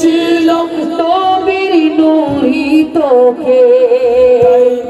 ছিল নবীর নুরি তোকে।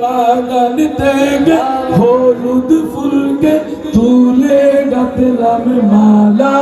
বাগান থেকে হলুদ ফুলকে তুলে গাতলাম মালা।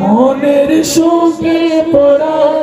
মনের সুখে পরাব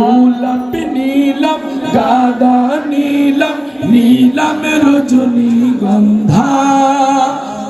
গোলাপ নীলম, গাদা নীলম নীলম রজনী গন্ধা।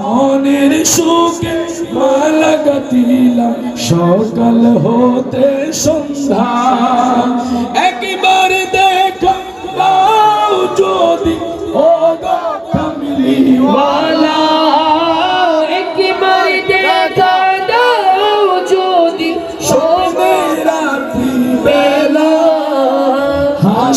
মনের সুখে মালা গাতিলাম সকাল হতে সন্ধ্যা। একবার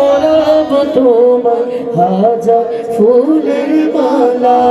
পরাব তোমার হাজার ফুলের মালা।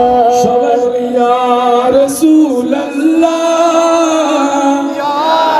সবার ইয়ার সুল্লাহ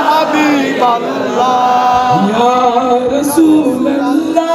হাবিব আল্লাহ ইয়ার সুল্লাহ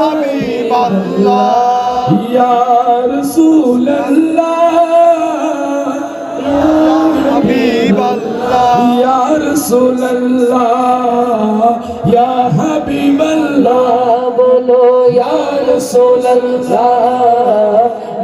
হাবিব আল্লাহ ইয়া হাবিবাল্লাহ। বলো ইয়া রাসূলুল্লাহ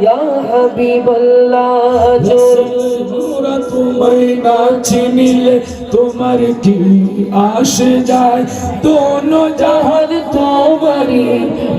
ইয়া হাবিবাল্লাহ জোরা। তোমায় না চিনিলে তোমার কি আসে যায়? দোনো জাহান তোমারি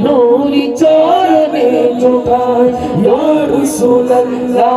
নূরি চরণে জোগায় ইয়া রাসূলুল্লাহ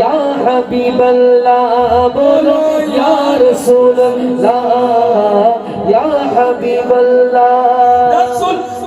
ইয়া হাবিবাল্লাহ বলো ইয়া রাসূলুল্লাহ।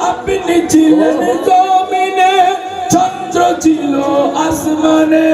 আপনি ছিলেন জমিনে চন্দ্র ছিল আসমানে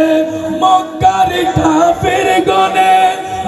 মক্কার কাফের গনে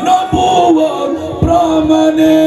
নবুয়ত প্রমাণে।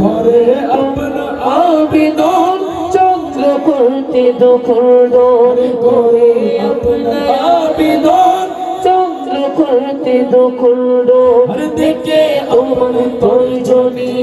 করে আপন আবেদন চন্দ্র করতে দুপুর করে আপনার আবেদন করতে আর দেখে আমার তর্জনী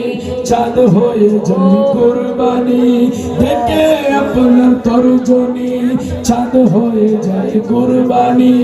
চাঁদ হয়ে যায় কুরবানি। দেখে আপনার তর্জনী চাঁদ হয়ে যায় কুরবানি।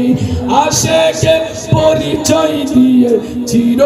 আশেকে পরিচয় দিয়ে চির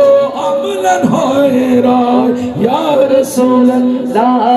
অম্লান হয়ে রয়। ইয়া রাসূলুল্লাহ।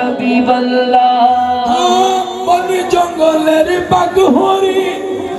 হাবিবাল্লাহ। বন জঙ্গলের বাঘ হরি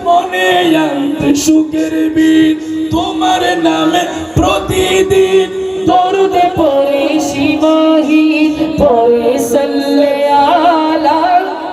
মনে আনতে সুখের বীর। তোমার নামে প্রতিদিন দরুদে পড়ে সীমাহীন পড়ে সাল্লে আলা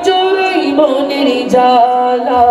চোরাই মনের জালা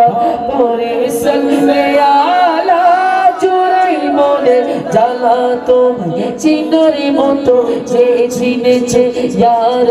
পড়ে সাল্লে জালা তোমায় মতো যে চিনেছে ইয়ার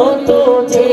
মতো যে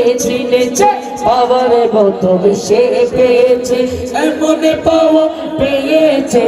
সে পেয়েছে, এমনে পাওয়া পেয়েছে,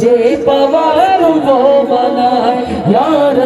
যে পাওয়ার বানায় ইয়ার